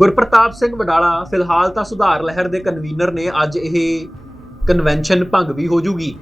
ਗੁਰਪ੍ਰਤਾਪ ਸਿੰਘ ਵਡਾਲਾ, ਫਿਲਹਾਲ ਤਾਂ ਸੁਧਾਰ ਲਹਿਰ ਦੇ ਕਨਵੀਨਰ ਨੇ ਅੱਜ ਇਹ ਕਨਵੈਨਸ਼ਨ ਭੰਗ ਵੀ ਹੋ ਜੂਗੀ।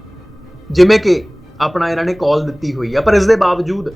ਜਿਵੇਂ ਕਿ ਆਪਣਾ ਇਹਨਾਂ ਨੇ ਕਾਲ ਦਿੱਤੀ ਹੋਈ ਆ, ਪਰ ਇਸ ਦੇ ਬਾਵਜੂਦ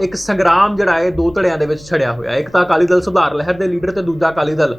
ਇੱਕ ਸੰਗਰਾਮ ਜਿਹੜਾ ਹੈ, ਦੋ ਧੜਿਆਂ ਦੇ ਵਿੱਚ ਛੜਿਆ ਹੋਇਆ। ਇੱਕ ਤਾਂ ਅਕਾਲੀ ਦਲ ਸੁਧਾਰ ਲਹਿਰ ਦੇ ਲੀਡਰ ਤੇ ਦੂਜਾ ਅਕਾਲੀ ਦਲ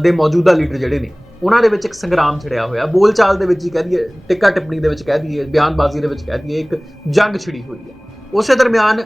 ਦੇ ਮੌਜੂਦਾ ਲੀਡਰ ਜਿਹੜੇ ਨੇ, ਉਹਨਾਂ ਦੇ ਵਿੱਚ ਇੱਕ ਸੰਗਰਾਮ ਛੜਿਆ ਹੋਇਆ। ਬੋਲਚਾਲ ਦੇ ਵਿੱਚ ਹੀ ਕਹਿ ਦਈਏ, ਟਿੱਕਾ ਟਿੱਪਣੀ ਦੇ ਵਿੱਚ ਕਹਿ ਦਈਏ, ਬਿਆਨਬਾਜ਼ੀ ਦੇ ਵਿੱਚ ਕਹਿ ਦਈਏ, ਇੱਕ ਜੰਗ ਛਿੜੀ ਹੋਈ ਹੈ। ਉਸੇ ਦਰਮਿਆਨ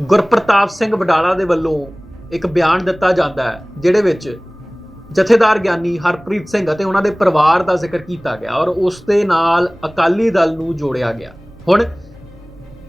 ਗੁਰਪ੍ਰਤਾਪ ਸਿੰਘ ਵਡਾਲਾ ਦੇ ਵੱਲੋਂ ਇੱਕ ਬਿਆਨ ਦਿੱਤਾ ਜਾਂਦਾ ਹੈ ਜਿਹੜੇ ਵਿੱਚ ਜਥੇਦਾਰ ਗਿਆਨੀ ਹਰਪ੍ਰੀਤ ਸਿੰਘ ਅਤੇ ਉਹਨਾਂ ਦੇ ਪਰਿਵਾਰ ਦਾ ਜ਼ਿਕਰ ਕੀਤਾ ਗਿਆ ਔਰ ਉਸ ਦੇ ਨਾਲ ਅਕਾਲੀ ਦਲ ਨੂੰ ਜੋੜਿਆ ਗਿਆ। ਹੁਣ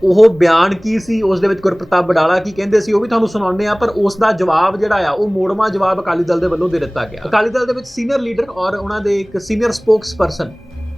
ਉਹ ਬਿਆਨ ਕੀ ਸੀ? ਉਸ ਦੇ ਵਿੱਚ ਗੁਰਪ੍ਰਤਾਪ ਬਡਾਲਾ ਕੀ ਕਹਿੰਦੇ ਸੀ? ਉਹ ਵੀ ਤੁਹਾਨੂੰ ਸੁਣਾਉਂਦੇ ਆ ਪਰ ਉਸ ਦਾ ਜਵਾਬ ਜਿਹੜਾ ਆ, ਉਹ ਮੋੜਵਾ ਜਵਾਬ ਅਕਾਲੀ ਦਲ ਦੇ ਵੱਲੋਂ ਦੇ ਦਿੱਤਾ ਗਿਆ। ਅਕਾਲੀ ਦਲ ਦੇ ਵਿੱਚ ਸੀਨੀਅਰ ਲੀਡਰ ਔਰ ਉਹਨਾਂ ਦੇ ਇੱਕ ਸੀਨੀਅਰ ਸਪੋਕਸਪਰਸਨ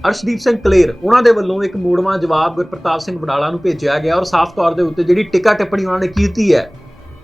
ਅਰਸ਼ਦੀਪ ਸਿੰਘ ਕਲੇਰ, ਉਹਨਾਂ ਦੇ ਵੱਲੋਂ ਇੱਕ ਮੋੜਵਾ ਜਵਾਬ ਗੁਰਪ੍ਰਤਾਪ ਸਿੰਘ ਬਡਾਲਾ ਨੂੰ ਭੇਜਿਆ ਗਿਆ ਔਰ ਸਾਫ਼ ਤੌਰ ਦੇ ਉੱਤੇ ਜਿਹੜੀ ਟਿੱਕਾ ਟਿੱਪਣੀ ਉਹਨਾਂ ਨੇ ਕੀਤੀ ਹੈ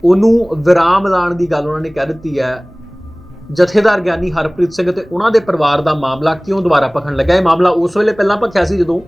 ਉਹਨੂੰ ਵਿਰਾਮ ਲਾਉਣ ਦੀ ਗੱਲ ਉਹਨਾਂ ਨੇ ਕਹਿ ਦਿੱਤੀ ਹੈ। ਜਥੇਦਾਰ ਗਿਆਨੀ ਹਰਪ੍ਰੀਤ ਸਿੰਘ ਤੇ ਉਹਨਾਂ ਦੇ ਪਰਿਵਾਰ ਦਾ ਮਾਮਲਾ ਕਿਉਂ ਦੁਬਾਰਾ ਭਖਣ ਲੱਗਾ? ਇਹ ਮਾਮਲਾ ਉਸ ਵੇਲੇ ਪਹਿਲਾਂ ਭਖਿਆ ਸੀ ਜਦੋਂ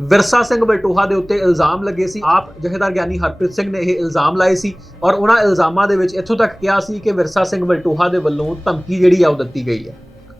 ਵਿਰਸਾ ਸਿੰਘ ਬਲਟੋਹਾ ਦੇ ਉੱਤੇ ਇਲਜ਼ਾਮ ਲੱਗੇ ਸੀ। ਆਪ ਜਥੇਦਾਰ ਗਿਆਨੀ ਹਰਪ੍ਰੀਤ ਸਿੰਘ ਨੇ ਇਹ ਇਲਜ਼ਾਮ ਲਾਏ ਸੀ ਔਰ ਉਹਨਾਂ ਇਲਜ਼ਾਮਾਂ ਦੇ ਵਿੱਚ ਇੱਥੋਂ ਤੱਕ ਕਿਹਾ ਸੀ ਕਿ ਵਿਰਸਾ ਸਿੰਘ ਬਲਟੋਹਾ ਦੇ ਵੱਲੋਂ ਧਮਕੀ ਜਿਹੜੀ ਆ ਉਹ ਦਿੱਤੀ ਗਈ ਹੈ।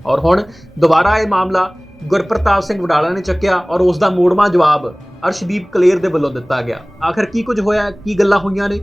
ਔਰ ਹੁਣ ਦੁਬਾਰਾ ਇਹ ਮਾਮਲਾ ਗੁਰਪ੍ਰਤਾਪ ਸਿੰਘ ਵਡਾਲਾ ਨੇ ਚੱਕਿਆ ਔਰ ਉਸ ਦਾ ਮੋੜਵਾ ਜਵਾਬ ਅਰਸ਼ਦੀਪ ਕਲੇਰ ਦੇ ਵੱਲੋਂ ਦਿੱਤਾ ਗਿਆ। ਆਖਰ ਕੀ ਕੁਝ ਹੋਇਆ? ਕੀ ਗੱਲਾਂ ਹੋਈਆਂ ਨੇ?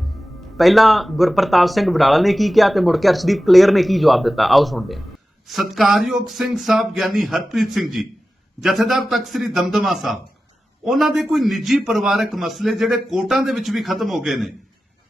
ਪਹਿਲਾਂ ਗੁਰਪ੍ਰਤਾਪ ਸਿੰਘ ਵਡਾਲਾ ਨੇ ਕੀ ਕਿਹਾ ਤੇ ਮੁੜ ਕੇ ਅਰਸ਼ਦੀਪ ਕਲੇਰ ਨੇ ਕੀ ਜਵਾਬ ਦਿੱਤਾ? ਆਓ ਸੁਣਦੇ ਹਾਂ। ਸਤਕਾਰਯੋਗ ਸਿੰਘ ਸਾਹਿਬ, ਗਿਆਨੀ ਹਰਪ੍ਰੀਤ ਸਿੰਘ ਜੀ, ਜਥੇਦਾਰ ਤਖਤ ਸ੍ਰੀ ਦਮਦਮਾ ਸਾਹਿਬ, ਉਹਨਾਂ ਦੇ ਕੋਈ ਨਿੱਜੀ ਪਰਿਵਾਰਕ ਮਸਲੇ ਜਿਹੜੇ ਕੋਰਟਾਂ ਦੇ ਵਿੱਚ ਵੀ ਖਤਮ ਹੋ ਗਏ ਨੇ।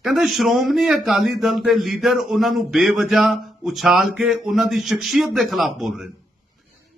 ਕਹਿੰਦੇ ਸ਼੍ਰੋਮਣੀ ਅਕਾਲੀ ਦਲ ਦੇ ਲੀਡਰ ਉਹਨਾਂ ਨੂੰ ਬੇਵਜਾ ਉਛਾਲ ਕੇ ਉਹਨਾਂ ਦੀ ਸ਼ਖਸੀਅਤ ਦੇ ਖਿਲਾਫ ਬੋਲ ਰਹੇ ਨੇ।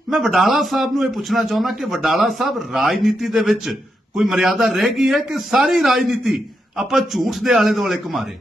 ਮੈਂ ਵਡਾਲਾ ਸਾਹਿਬ ਨੂੰ ਇਹ ਪੁੱਛਣਾ ਚਾਹੁੰਦਾ ਕਿ ਵਡਾਲਾ ਸਾਹਿਬ ਰਾਜਨੀਤੀ ਦੇ ਵਿੱਚ ਕੋਈ ਮਰਿਆਦਾ ਰਹਿ ਗਈ ਹੈ ਕਿ ਸਾਰੀ ਰਾਜਨੀਤੀ ਆਪਾਂ ਝੂਠ ਦੇ ਆਲੇ ਦੁਆਲੇ ਘੁਮਾਰੇ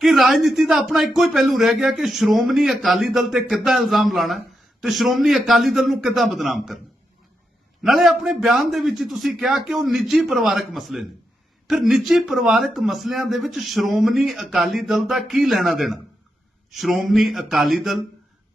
ਕਿ ਰਾਜਨੀਤੀ ਦਾ ਆਪਣਾ ਇੱਕੋ ਹੀ ਪਹਿਲੂ ਰਹਿ ਗਿਆ ਕਿ ਸ਼੍ਰੋਮਣੀ ਅਕਾਲੀ ਦਲ ਤੇ ਕਿੱਦਾਂ ਇਲਜ਼ਾਮ ਲਾਣਾ ਤੇ ਸ਼੍ਰੋਮਣੀ ਅਕਾਲੀ ਦਲ ਨੂੰ ਕਿੱਦਾਂ ਬਦਨਾਮ ਕਰਨਾ ਨਾਲੇ ਆਪਣੇ ਬਿਆਨ ਦੇ ਵਿੱਚ ਤੁਸੀਂ ਕਿਹਾ ਕਿ ਉਹ ਨਿੱਜੀ ਪਰਿਵਾਰਕ ਮਸਲੇ ਨੇ। ਫਿਰ ਨਿੱਜੀ ਪਰਿਵਾਰਕ ਮਸਲਿਆਂ ਦੇ ਵਿੱਚ ਸ਼੍ਰੋਮਣੀ ਅਕਾਲੀ ਦਲ ਦਾ ਕੀ ਲੈਣਾ ਦੇਣਾ? ਸ਼੍ਰੋਮਣੀ ਅਕਾਲੀ ਦਲ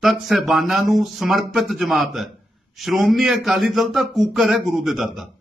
ਤਖਤ ਸਹਿਬਾਨਾਂ ਨੂੰ ਸਮਰਪਿਤ ਜਮਾਤ ਹੈ। ਸ਼੍ਰੋਮਣੀ ਅਕਾਲੀ ਦਲ ਤਾਂ ਕੂਕਰ ਹੈ ਗੁਰੂ ਦੇ ਦਰ ਦਾ।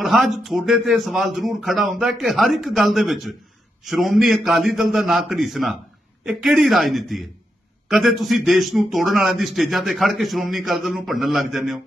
ਪਰ ਹਾਂ, ਅੱਜ ਤੁਹਾਡੇ ਤੇ ਸਵਾਲ ਜ਼ਰੂਰ ਖੜਾ ਹੁੰਦਾ ਕਿ ਹਰ ਇੱਕ ਗੱਲ ਦੇ ਵਿੱਚ ਸ਼੍ਰੋਮਣੀ ਅਕਾਲੀ ਦਲ ਦਾ ਨਾਂ ਘੜੀਸਣਾ ਇਹ ਕਿਹੜੀ ਰਾਜਨੀਤੀ ਹੈ? ਕਦੇ ਤੁਸੀਂ ਦੇਸ਼ ਨੂੰ ਤੋੜਨ ਵਾਲਿਆਂ ਦੀ ਸਟੇਜਾਂ ਤੇ ਖੜ ਕੇ ਸ਼੍ਰੋਮਣੀ ਅਕਾਲੀ ਦਲ ਨੂੰ ਭੰਡਣ ਲੱਗ ਜਾਂਦੇ ਹੋ?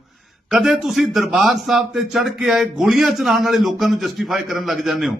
ਕਦੇ ਤੁਸੀਂ ਦਰਬਾਰ ਸਾਹਿਬ ਤੇ ਚੜ ਕੇ ਆਏ ਗੋਲੀਆਂ ਚਲਾਉਣ ਵਾਲੇ ਲੋਕਾਂ ਨੂੰ ਜਸਟੀਫਾਈ ਕਰਨ ਲੱਗ ਜਾਂਦੇ ਹੋ?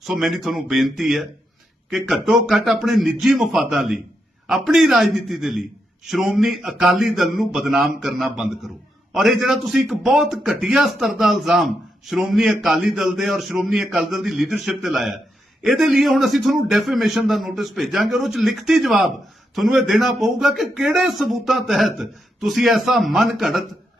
ਸੋ ਮੇਰੀ ਤੁਹਾਨੂੰ ਬੇਨਤੀ ਹੈ ਕਿ ਘੱਟੋ ਘੱਟ ਆਪਣੇ ਨਿੱਜੀ ਮਫਾਦਾਂ ਲਈ, ਆਪਣੀ ਰਾਜਨੀਤੀ ਦੇ ਲਈ ਸ਼੍ਰੋਮਣੀ ਅਕਾਲੀ ਦਲ ਨੂੰ ਬਦਨਾਮ ਕਰਨਾ ਬੰਦ ਕਰੋ। ਔਰ ਇਹ ਜਿਹੜਾ ਤੁਸੀਂ ਇੱਕ ਬਹੁਤ ਘਟੀਆ ਸਤਰ ਦਾ ਇਲਜ਼ਾਮ ਸ਼੍ਰੋਮਣੀ ਅਕਾਲੀ ਦਲ ਦੇ ਔਰ ਸ਼੍ਰੋਮਣੀ ਅਕਾਲੀ ਦਲ ਦੀ ਲੀਡਰਸ਼ਿਪ ਤੇ ਲਾਇਆ ਇਹਦੇ ਲਈ ਹੁਣ ਅਸੀਂ ਤੁਹਾਨੂੰ ਡੈਫੇਮੇਸ਼ਨ ਦਾ ਨੋਟਿਸ ਭੇਜਾਂਗੇ ਔਰ ਉਹ ਚ ਲਿਖਤੀ ਜਵਾਬ ਤੁਹਾਨੂੰ ਇਹ ਦੇਣਾ ਪਊਗਾ ਕਿ ਕਿਹੜੇ ਸਬੂਤਾਂ ਤਹਿਤ ਤੁਸੀਂ ਐਸਾ ਮਨ ਘੜਤ,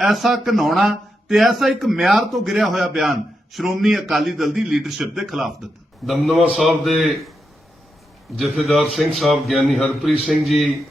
ਐਸਾ ਘਨਾਉਣਾ ਤੇ ਐਸਾ ਇੱਕ ਮਿਆਰ ਤੋਂ ਗਿਰਿਆ ਹੋਇਆ ਬਿਆਨ ਸ਼੍ਰੋਮਣੀ ਅਕਾਲੀ ਦਲ ਦੀ ਲੀਡਰਸ਼ਿਪ ਦੇ ਖਿਲਾਫ ਦਿੱਤਾ। ਦਮਦਮਾ ਸਾਹਿਬ ਦੇ ਜਥੇਦਾਰ ਸਿੰਘ ਸਾਹਿਬ ਗਿਆਨੀ ਹਰਪ੍ਰੀਤ ਸਿੰਘ ਜੀ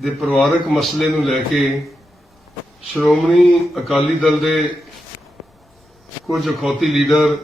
ਦੇ ਪਰਿਵਾਰਕ ਮਸਲੇ ਨੂੰ ਲੈ ਕੇ ਸ਼੍ਰੋਮਣੀ ਅਕਾਲੀ ਦਲ ਦੇ ਕੁਝ ਅਖੌਤੀ ਲੀਡਰ,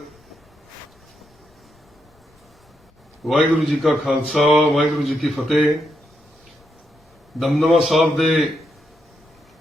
ਵਾਹਿਗੁਰੂ ਜੀ ਕਾ ਖਾਲਸਾ, ਵਾਹਿਗੁਰੂ ਜੀ ਕੀ ਫਤਿਹ। ਦਮਦਮਾ ਸਾਹਿਬ ਦੇ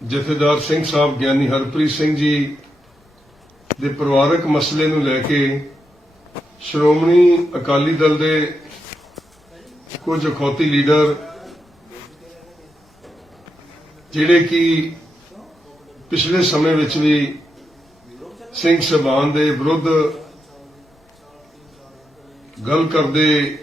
ਜਥੇਦਾਰ ਸਿੰਘ ਸਾਹਿਬ ਗਿਆਨੀ ਹਰਪ੍ਰੀਤ ਸਿੰਘ ਜੀ ਦੇ ਪਰਿਵਾਰਕ ਮਸਲੇ ਨੂੰ ਲੈ ਕੇ ਸ਼੍ਰੋਮਣੀ ਅਕਾਲੀ ਦਲ ਦੇ ਕੁਝ ਅਖੌਤੀ ਲੀਡਰ, ਜਿਹੜੇ ਕਿ ਪਿਛਲੇ ਸਮੇਂ ਵਿੱਚ ਵੀ ਸਿੰਘ ਸਭਾਨ ਦੇ ਵਿਰੁੱਧ ਗੱਲ ਕਰਦੇ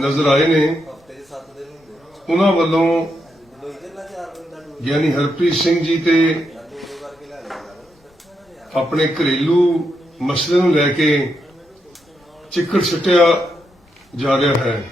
ਨਜ਼ਰ ਆਏ ਨੇ। ਉਹਨਾਂ ਵੱਲੋਂ ਗਿਆਨੀ ਹਰਪ੍ਰੀਤ ਸਿੰਘ ਜੀ ਤੇ ਆਪਣੇ ਘਰੇਲੂ ਮਸਲੇ ਨੂੰ ਲੈ ਕੇ ਚਿੱਕੜ ਛਿੱਟਿਆ ਜਾ ਰਿਹਾ ਹੈ।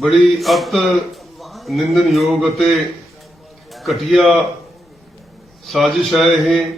ਬੜੀ ਅਤ ਨਿੰਦਨਯੋਗ ਅਤੇ ਘਟੀਆ ਸਾਜ਼ਿਸ਼ ਹੈ ਇਹ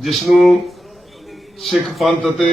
ਜਿਸ ਨੂੰ ਸਿੱਖ ਪੰਥ ਅਤੇ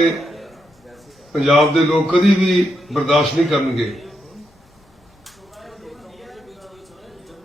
ਪੰਜਾਬ ਦੇ ਲੋਕ ਕਦੀ ਵੀ ਬਰਦਾਸ਼ਤ ਨਹੀਂ ਕਰਨਗੇ।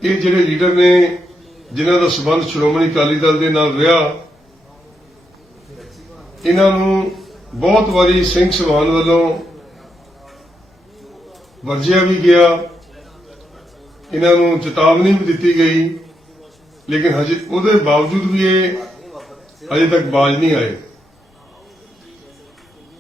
ਇਹ ਜਿਹੜੇ ਲੀਡਰ ਨੇ, ਜਿਨ੍ਹਾਂ ਦਾ ਸਬੰਧ ਸ਼੍ਰੋਮਣੀ ਅਕਾਲੀ ਦਲ ਦੇ ਨਾਲ ਰਿਹਾ, ਇਹਨਾਂ ਨੂੰ ਬਹੁਤ ਵਾਰੀ ਸਿੰਘ ਸਵਾਨ ਵੱਲੋਂ ਵਰਜਿਆ ਵੀ ਗਿਆ। ਇਹਨਾਂ ਨੂੰ ਚੇਤਾਵਨੀ ਵੀ ਦਿੱਤੀ ਗਈ। ਲੇਕਿਨ ਹਜੇ ਉਹਦੇ ਬਾਵਜੂਦ ਵੀ ਇਹ ਅਜੇ ਤੱਕ ਬਾਜ ਨਹੀਂ ਆਏ।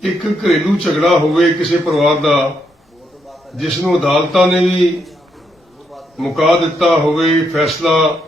ਇੱਕ ਘਰੇਲੂ ਝਗੜਾ ਹੋਵੇ ਕਿਸੇ ਪਰਿਵਾਰ ਦਾ ਜਿਸ ਨੂੰ ਅਦਾਲਤਾਂ ਨੇ ਵੀ ਮੁਕਾ ਦਿੱਤਾ ਹੋਵੇ, ਫੈਸਲਾ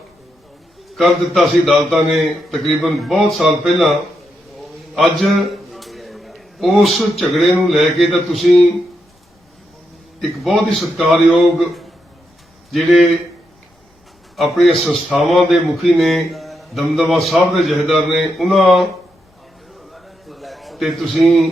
ਕਰ ਦਿੱਤਾ ਸੀ, ਅਦਾਲਤਾਂ ਨੇ ਤਕਰੀਬਨ ਬਹੁਤ ਸਾਲ ਪਹਿਲਾਂ। ਅੱਜ ਉਸ ਝਗੜੇ ਨੂੰ ਲੈ ਕੇ ਤਾਂ ਤੁਸੀਂ ਇੱਕ ਬਹੁਤ ਹੀ ਸਤਿਕਾਰਯੋਗ ਜਿਹੜੇ ਆਪਣੀਆਂ ਸੰਸਥਾਵਾਂ ਦੇ ਮੁਖੀ ਨੇ, ਦਮਦਮਾ ਸਾਹਿਬ ਦੇ ਜਹੇਦਾਰ ਨੇ, ਉਹਨਾਂ ਤੇ ਤੁਸੀਂ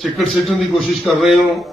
ਚਿੱਕੜ ਸਿੱਟਣ ਦੀ ਕੋਸ਼ਿਸ਼ ਕਰ ਰਹੇ ਹੋ,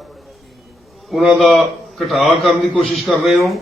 ਉਹਨਾਂ ਦਾ ਘਟਾਅ ਕਰਨ ਦੀ ਕੋਸ਼ਿਸ਼ ਕਰ ਰਹੇ ਹੋ,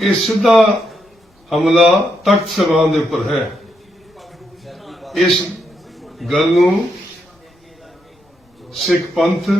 ਇਹ ਸਿੱਧਾ ਹਮਲਾ ਤਖਤ ਸਭਾਨ ਦੇ ਉੱਪਰ ਹੈ। ਇਸ ਗੱਲ ਨੂੰ ਸਿੱਖ ਪੰਥ,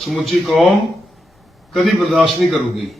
ਸਮੁੱਚੀ ਕੌਮ ਕਦੀ ਬਰਦਾਸ਼ਤ ਨਹੀਂ ਕਰੂਗੀ।